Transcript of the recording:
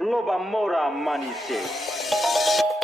Loba Mora Manise.